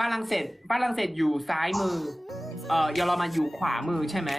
ฝรั่งเศสฝรั่งเศสอยู่ซ้ายมือ เอ่อเยอรมันอยู่ขวามือใช่ไหม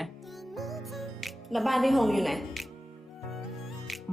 แล้วบ้านพี่หงอยู่ไหน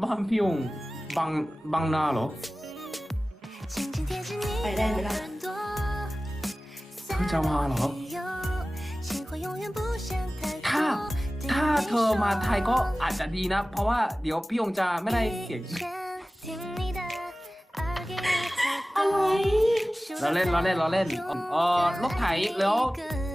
บ้านพี่ยงบางบางนาเหรอ ไปได้ไหมล่ะเธอจะมาเหรอ ถ้าถ้าเธอมาไทยก็อาจจะดีนะ เพราะว่าเดี๋ยวพี่ยงจะไม่ได้เสียงอะไร เราเล่นเราเล่นเราเล่นเออรถไถแล้ว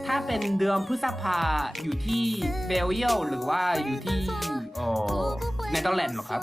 ถ้าเป็นเดือนพฤษภาอยู่ที่เบลเยียมหรือว่าอยู่ที่เออเนเธอร์แลนด์เหรอครับ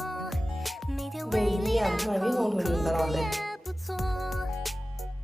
เบลเยียมทำไมพี่หงถึงลืมตลอดเลย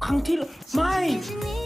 ครั้งที่แล้วไม่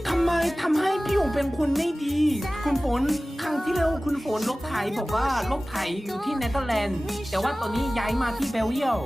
ทำไมทำให้พี่หยงเป็นคนไม่ดี คุณฝนครั้งที่แล้วคุณฝนลกไถบอกว่าลกไถอยู่ที่เนเธอร์แลนด์ แต่ว่าตอนนี้ย้ายมาที่เบลเยียม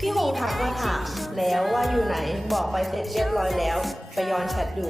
พี่หงทักมาถามแล้วว่าอยู่ไหนบอกไปเสร็จเรียบร้อยแล้ว ไปย้อนแชทดู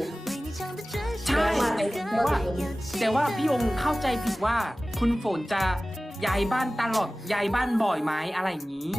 ใช่แล้วมาแต่ในแต่ว่าแต่ว่าพี่หยงเข้าใจผิดว่า คุณฝนจะย้ายบ้านตลอดย้ายบ้านบ่อยไหมอะไรอย่างนี้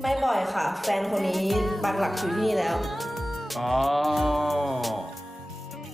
ไม่บ่อยค่ะ แฟนคนนี้ปักหลักอยู่ที่นี่แล้วอ๋อ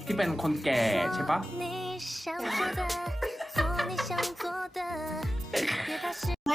ที่เป็นคนแก่ใช่ปะไม่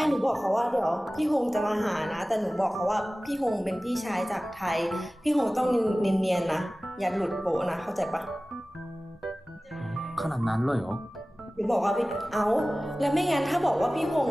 หนูบอกเขาว่าเดี๋ยวพี่ฮงจะมาหานะ แต่หนูบอกเขาว่าพี่ฮงเป็นพี่ชายจากไทย พี่ฮงต้องเนียนๆนะอย่าหลุดโปะนะเข้าใจปะขนาดนั้นเลยเหรอหนูบอกว่าพี่เอาแล้วไม่งั้นถ้าบอกว่าพี่ฮง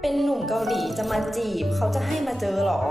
เป็นหนุ่มเกาหลีจะมาจีบ เขาจะให้มาเจอเหรอ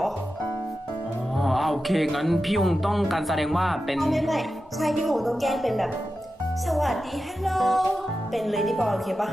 อ๋ออ่าโอเคงั้นพี่ยงต้องการแสดงว่าเป็นไม่ไม่ไม่ใช่พี่ฮงต้องแกล้งเป็นแบบ สวัสดีฮัลโหลเป็นเลยดีบอยโอเคปะ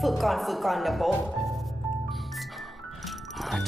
ฝึกก่อนฝึกก่อนเดี๋ยวโป๊ะ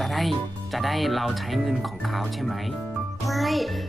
จะได้จะได้เราใช้เงินของเขาใช่ไหมไม่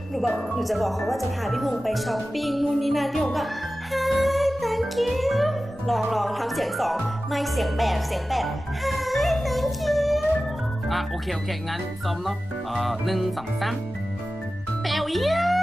หนูบอกหนูจะบอกเขาว่าจะพาพี่ฮงไปช้อปปิ้งนู่นนี่นั่นพี่ฮงก็ Hi thank you ลองลองทำเสียงสองไม่เสียงแปดเสียงแปด Hi thank you อะโอเคโอเคงั้นซ้อมเนาะเอ่อหนึ่งสองสามเปลเยี่ย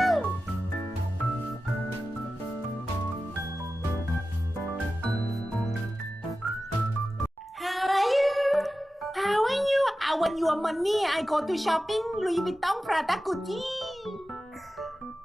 your money I go to shopping Louis Vuitton Prada Gucci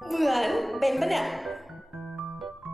เหมือนเป็นปะเนี่ย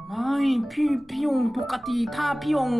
ไม่พี่พี่ยงปกติถ้าพี่ยง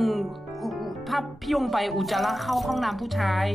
อุถ้าพี่ยงไปอุจจาระเข้าห้องน้ำผู้ชาย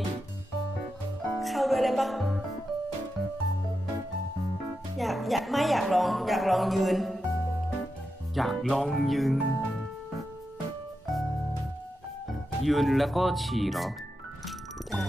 เข้าด้วยได้ปะอยากอยากไม่อยากลอง อยากลองยืน อยากลองยืน ยืนแล้วก็ฉี่เหรอได้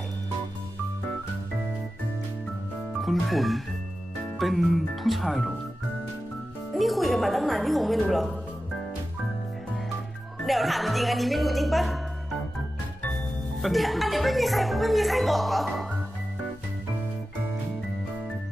คุณฝนเป็นผู้ชายเหรอ นี่คุยกันมาตั้งนานพี่หงไม่รู้หรอเดี๋ยวถามจริงๆอันนี้ไม่รู้จริงปะเป็นเนี่ยอันนี้ไม่มีใครไม่มีใครบอกเหรอ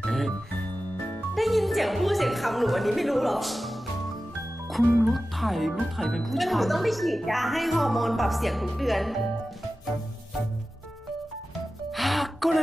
เอ๊ะได้ยินเสียงพูดเสียงคำหนูอันนี้ไม่รู้หรอคุณรถไถรถไถเป็นผู้แล้วหชานูย ต้องไปฉีดยาให้ฮอร์โมนปรับเสียงทุกเดือน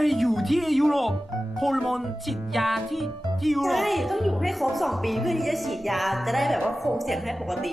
ยอยู่ที่ยุโรปฮอร์โมนฉีดยาที่ที่ยุโรปใช่ต้องอยู่ให้ครบสองปีเพื่อที่จะฉีดยาจะได้แบบว่าคงเสียงให้ปกติ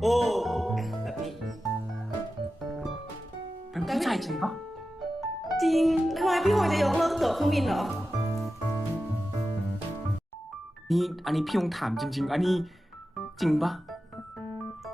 โอ้แบบนี้เป็นผู้ชายจริงปะจริงทำไมพี่หงจะยกเลิกตั๋วเครื่องบินเหรอนี่อันนี้พี่ยงถามจริง ๆ อันนี้จริงปะ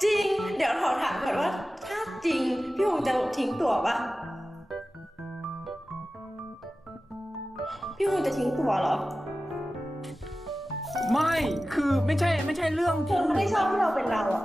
จริง เดี๋ยวขอถามก่อนว่า ถ้าจริง พี่หงจะทิ้งตั๋วปะ พี่หงจะทิ้งตั๋วเหรอไม่คือไม่ใช่ไม่ใช่เรื่องเธที่อไม่ได้ชอบให้เราเป็นเราอะ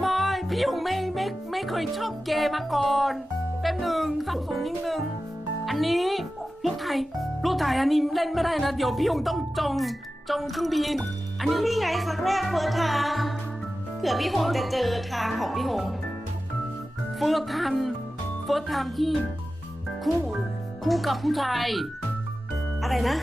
ไม่พี่ยงไม่ไม่ไม่เคยชอบเกย์มาก่อนแป๊บหนึ่งสับสนนิดนึงอันนี้ลูกไทยลูกไทยอันนี้เล่นไม่ได้นะเดี๋ยวพี่ยงต้องจองจองเครื่องบิน อันก็นี้นี่ไงครั้งแรกเฟิร์สไทม์เผื่อพี่หงจะเจอทางของพี่หงเฟิร์สไทม์เฟิร์สไทม์ที่คู่ คู่กับผู้ชายอะไรนะ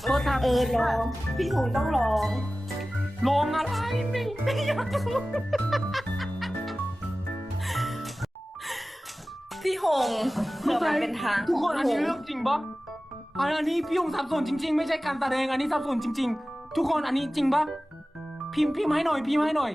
เฟิร์สไทม์เออลองพี่หงต้องลองลองอะไรไม่ไม่อยากรู้พี่หงเผื่อมันเป็นทางทุกคนอันนี้พี่หงเรื่องจริงปะอันนี้พี่ยงสับสนจริง ๆ ไม่ใช่การแสดงอันนี้สับสนจริง ๆ ทุกคนอันนี้จริงปะพิมพ์พิมพ์ให้หน่อยพิมพ์ให้หน่อย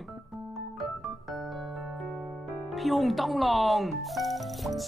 พี่ยงต้องลอง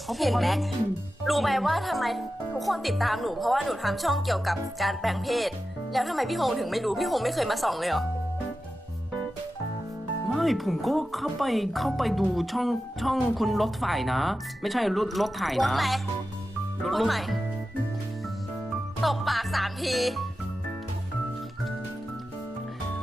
ขาบอกเห็นไหม ว่ารู้ไหมว่าทำไมทุกคนติดตามหนูเพราะว่าหนูทำช่องเกี่ยวกับการแปลงเพศ แล้วทำไมพี่ฮงถึงไม่รู้พี่ฮงไม่เคยมาส่องเลยเหรอ ไม่ผมก็เข้าไปเข้าไปดูช่องช่องคุณรถไฟนะ ไม่ใช่รถรถไถรถนะอะไรรถรถใหม่ตบปากสามที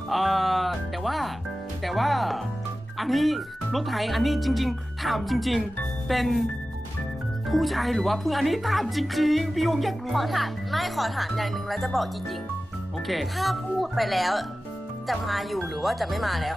เอ่อแต่ว่าแต่ว่าอันนี้ รถไถอันนี้จริง ๆ ถามจริง ๆ เป็นผู้ชายหรือว่าผู้อันนี้ถามจริง ๆ พี่ยงอยากรู้ ขอถามไม่ขอถามอย่างหนึ่งแล้วจะบอกจริงโอเค ๆ ถ้าพูดไปแล้ว จะมาอยู่หรือว่าจะไม่มาแล้ว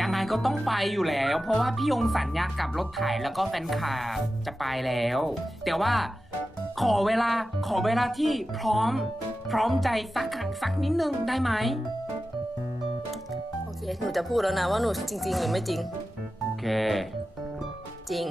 ยังไงก็ต้องไปอยู่แล้ว เพราะว่าพี่ยงสัญญากับรถไถแล้วก็แฟนคลับจะไปแล้ว แต่ว่าขอเวลาขอเวลาที่พร้อม พร้อมใจสักครั้งสักนิดนึงได้ไหม โอเค หนูจะพูดแล้วนะว่าหนูจริง ๆ หรือไม่จริงโอ เค จริง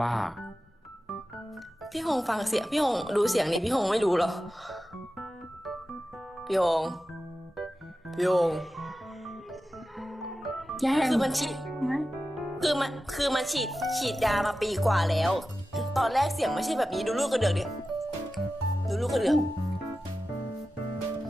ว่า พี่ฮงฟังเสียงพี่ฮงรู้เสียงนี้พี่ฮงไม่รู้เหรอ พี่ฮงพี่ฮงแย่งคือมันฉีดคือมันคือมันฉีดฉีดยามาปีกว่าแล้ว ตอนแรกเสียงไม่ใช่แบบนี้ดูลูกกระเดือกดิดูลูกกระเดือก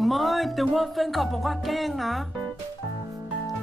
ไม่แต่ว่าแฟนคลับบอกว่าแกล้งนะ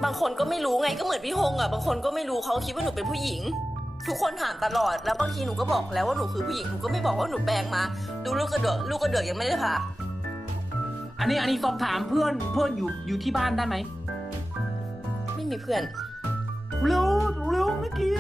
บางคนก็ไม่รู้ไงก็เหมือนพี่ฮงอะบางคนก็ไม่รู้เขาคิดว่าหนูเป็นผู้หญิง ทุกคนถามตลอดแล้วบางทีหนูก็บอกแล้วว่าหนูคือผู้หญิงหนูก็ไม่บอกว่าหนูแปลงมา ดูลูกกระเดือกลูกกระเดือกยังไม่ได้ผ่าอันนี้อันนี้สอบถามเพื่อนเพื่อนอยู่อยู่ที่บ้านได้ไหมไม่มีเพื่อนเร็วเร็วเมื่อกี้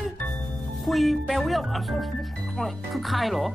คุยแปลว่าอะคือใครเหรอ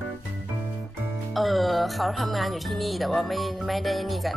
เออเขาทำงานอยู่ที่นี่แต่ว่าไม่ไม่ได้นี่กัน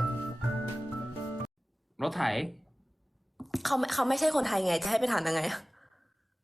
รถไถ เขาไม่เขาไม่ใช่คนไทยไง จะให้ไปถามยังไงอะ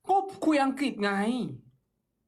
ก็คุยอังกฤษไง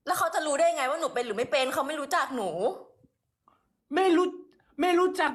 แล้วเขาจะรู้ได้ไงว่าหนูเป็นหรือไม่เป็นเขาไม่รู้จักหนู ไม่รู้ไม่รู้จัก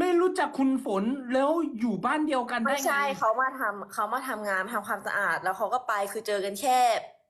ไม่รู้จักคุณฝนแล้วอยู่บ้านเดียวกันได้ไม่ไงใช่เขามาทำเขามาทำงานทำความสะอาด แล้วเขาก็ไปคือเจอกันแค่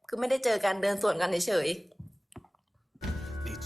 คือไม่ได้เจอกันเดินสวนกันเฉย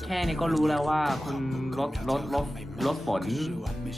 แค่นี้ก็รู้แล้วว่าคุณรถรถรถรถฝน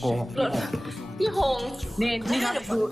โกหกพี่ผมๆพี่ฮงนี่นี่ครับคือ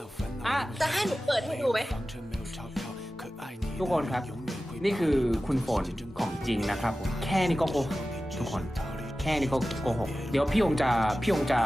อะจะให้หนูเปิดให้ดูไหมทุกคนครับ นี่คือคุณฝนของจริงนะครับผมแค่นี้ก็โกหกทุกคน แค่นี้ก็โกหกเดี๋ยวพี่องจะพี่องจะ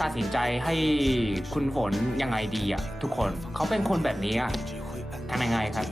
ตัดสินใจให้คุณฝนยังไงดีอะทุกคนเขาเป็นคนแบบนี้อะทำยังไงครับ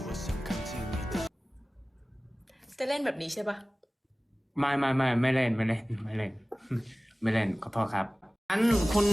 จะเล่นแบบนี้ใช่ปะ ไม่ไม่ไม่ไม่เล่นไม่เล่นไม่เล่น ไม่เล่นขอโทษครับ อันคุณ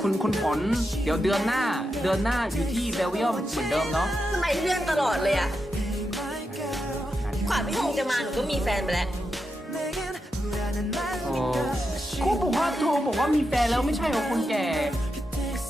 คุณคุณฝนเดี๋ยวเดือนหน้า เดือนหน้าอยู่ที่เบลเยียมเหมือนเดิมเนาะทำไมเลื่อนตลอดเลยอะกว่าพี่ฮงจะมาหนูก็มีแฟนไปแล้วโอ้กูบอกว่าโทรบอกว่ามีแฟนแล้วไม่ใช่เหรอคนแก่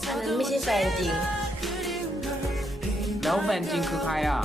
อันนั้นไม่ใช่แฟนจริง แล้วแฟนจริงคือใครอะ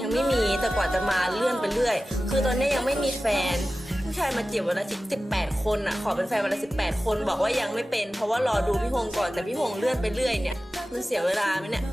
ยังไม่มีแต่กว่าจะมาเลื่อนไปเรื่อย คือตอนนี้ยังไม่มีแฟน ผู้ชายมาจีบวันละสิบแปดคนอะ ขอเป็นแฟนวันละสิบแปดคน บอกว่ายังไม่เป็น เพราะว่ารอดูพี่ฮงก่อนแต่พี่ฮงเลื่อนไปเรื่อยเนี่ย มันเสียเวลาไหมเนี่ย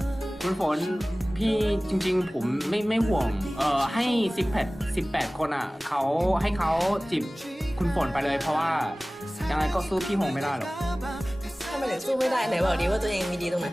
คุณฝนพี่จริง ๆ ผมไม่ไม่ห่วง เอ่อให้สิบแปดสิบแปดคนอะเขาให้เขาจีบคุณฝนไปเลย เพราะว่ายังไงก็สู้พี่หงไม่ได้หรอกถ้ามันถึงสู้ไม่ได้ไหนบอกดีว่าตัวเองมีดีตรงไหน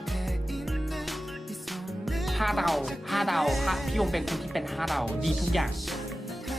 ห้าดาวห้าดาวห้าพี่หงเป็นคนที่เป็นห้าดาวดีทุกอย่าง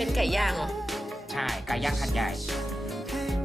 เป็นไก่ย่างเหรอ ใช่ไก่ย่างขัดใหญ่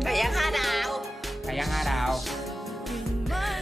ไก่ย่างห้าดาว ไก่ย่างห้าดาว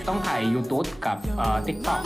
ต้องถ่าย YouTube กับเอ่อ TikTok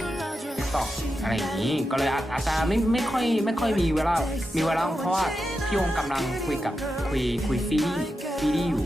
TikTok อะไรอย่างนี้ ก็เลยอาจอาจจะไม่ไม่ค่อยไม่ค่อยมีเวลา มีเวลาเพราะว่าพี่หงกำลังคุยกับคุยคุยซีรีส์ซีรีส์อยู่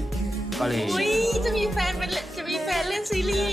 ก็เลย อุ้ยจะมีแฟนเป็นจะมีแฟนเล่นซีรีส์